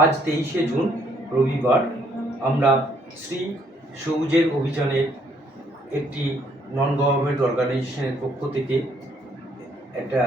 আজ তেইশে জুন, রবিবার, আমরা শ্রী সবুজের অভিযানের একটি নন গভর্নমেন্ট অর্গানাইজেশনের পক্ষ থেকে একটা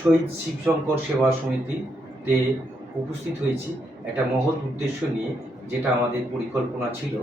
শহীদ শিবশঙ্কর সেবা সমিতিতে উপস্থিত হয়েছি। একটা মহৎ উদ্দেশ্য নিয়ে যেটা আমাদের পরিকল্পনা ছিল।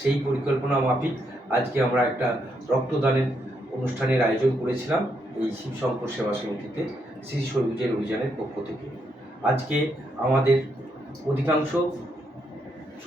সেই পরিকল্পনা মাফিক আজকে আমরা একটা রক্তদানের অনুষ্ঠানের আয়োজন করেছিলাম এই শিবশঙ্কর সেবা সমিতিতে, শ্রী সবুজের অভিযানের পক্ষ থেকে। আজকে আমাদের অধিকাংশ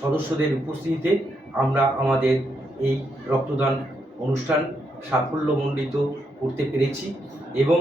সদস্যদের উপস্থিতিতে আমরা আমাদের এই রক্তদান অনুষ্ঠান সাফল্যমণ্ডিত করতে পেরেছি এবং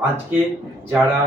আজকে যারা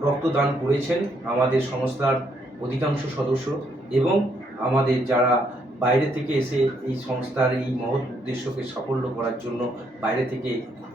রক্তদান করেছেন আমাদের সংস্থার অধিকাংশ সদস্য এবং আমাদের যারা বাইরে থেকে এসে এই সংস্থার এই মহৎ উদ্দেশ্যকে সাফল্য করার জন্য বাইরে থেকে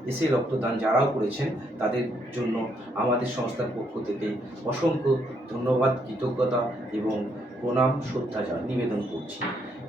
এসে রক্তদান যারাও করেছেন, তাদের জন্য আমাদের সংস্থার পক্ষ থেকে অসংখ্য ধন্যবাদ, কৃতজ্ঞতা এবং প্রণাম, শ্রদ্ধা নিবেদন করছি।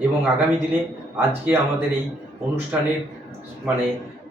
এবং আগামী দিনে আজকে আমাদের এই অনুষ্ঠানের মানে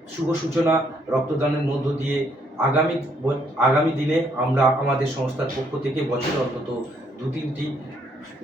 শুভ সূচনা রক্তদানের মধ্য দিয়ে আগামী আগামী দিনে আমরা আমাদের সংস্থার পক্ষ থেকে বছরে অন্তত দু তিনটি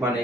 মানে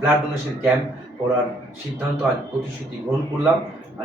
ব্লাড ডোনেশন ক্যাম্প করার সিদ্ধান্ত আজ প্রতিশ্রুতি গ্রহণ করলাম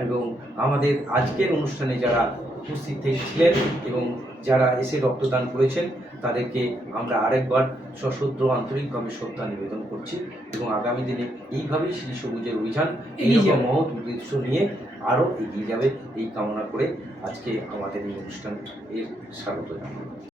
এবং আমাদের আজকের অনুষ্ঠানে যারা উপস্থিত ছিলেন এবং যারা এসে রক্তদান করেছেন তাদেরকে আমরা আরেকবার সশ্রদ্ধ আন্তরিকভাবে শ্রদ্ধা নিবেদন করছি এবং আগামী দিনে এইভাবেই শ্রী সবুজের অভিযান এগিয়ে এইরকম মহৎ উদ্দেশ্য নিয়ে আরও এগিয়ে যাবে এই কামনা করে আজকে আমাদের এই অনুষ্ঠান এর স্বাগত জানাই।